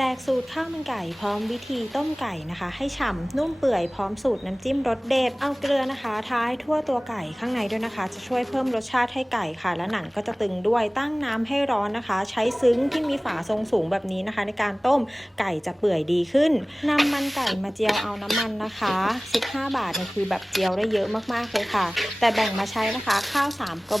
จกสูตรข้าวมันไก่พร้อมวิธีต้มไก่นะคะ ให้ฉ่ำนุ่มเปื่อยพร้อมสูตรน้ำจิ้มรสเด็ดเอาเกลือนะคะ ท้ายทั่วตัวไก่ข้างในด้วยนะคะ จะช่วยเพิ่มรสชาติให้ไก่ค่ะ และหนังก็จะตึงด้วยตั้งน้ำให้ร้อนนะคะ ใช้ซึ้งที่มีฝาทรงสูงแบบนี้นะคะ ในการต้มไก่จะเปื่อยดีขึ้นนำมันไก่มาเจียวเอาน้ำมันนะคะ 15 บาทเนี่ยคือแบบเจียวได้เยอะมากๆเลยค่ะ แต่แบ่งมาใช้นะคะ ข้าว 3 กระ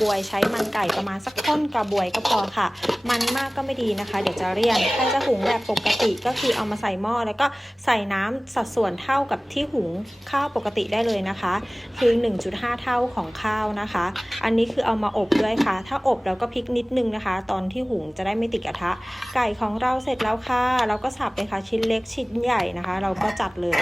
บวยใช้มันไก่ประมาณสักท่อนกระบวยก็พอค่ะ มันมากก็ไม่ดีนะคะ เดี๋ยวจะเรียนใครจะหุงแบบปกกติก็คือเอามาใส่หม้อแล้วก็ใส่น้ำสัดส่วนเท่ากับที่หุงข้าวปกติได้เลยนะคะ คือ 1.5 เท่าของข้าวนะคะ อันนี้คือเอามาอบด้วยค่ะ ถ้าอบแล้วก็พลิกนิดนึงนะคะ ตอนที่หุงจะได้ไม่ติดกระทะ ไก่ของเราเสร็จแล้วค่ะ เราก็สับเลยค่ะชิ้นเล็กชิ้นใหญ่นะคะ เราก็จัดเลย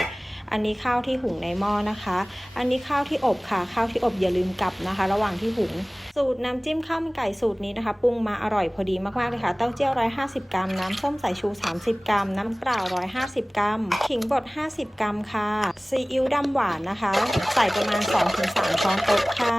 อันนี้ข้าวที่หุงในหม้อนะคะ อันนี้ข้าวที่อบค่ะ ข้าวที่อบอย่าลืมกลับนะคะ ระหว่างที่หุง สูตรน้ำจิ้มข้าวมันไก่สูตรนี้นะคะปรุงมาอร่อยพอดีมากๆเลยค่ะ เต้าเจี้ยว 150 กรัม น้ำส้มสายชู 30 กรัม น้ำเปล่า 150 กรัม ขิงบด 50 กรัมค่ะ ซีอิ๊วดำหวานนะคะ ใส่ประมาณ 2-3 ช้อนโต๊ะค่ะ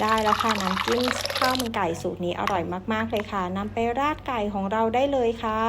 ได้แล้วค่ะน้ำจิ้มข้าวมันไก่สูตรนี้อร่อยมากๆเลยค่ะนำไปราดไก่ของเราได้เลยค่ะ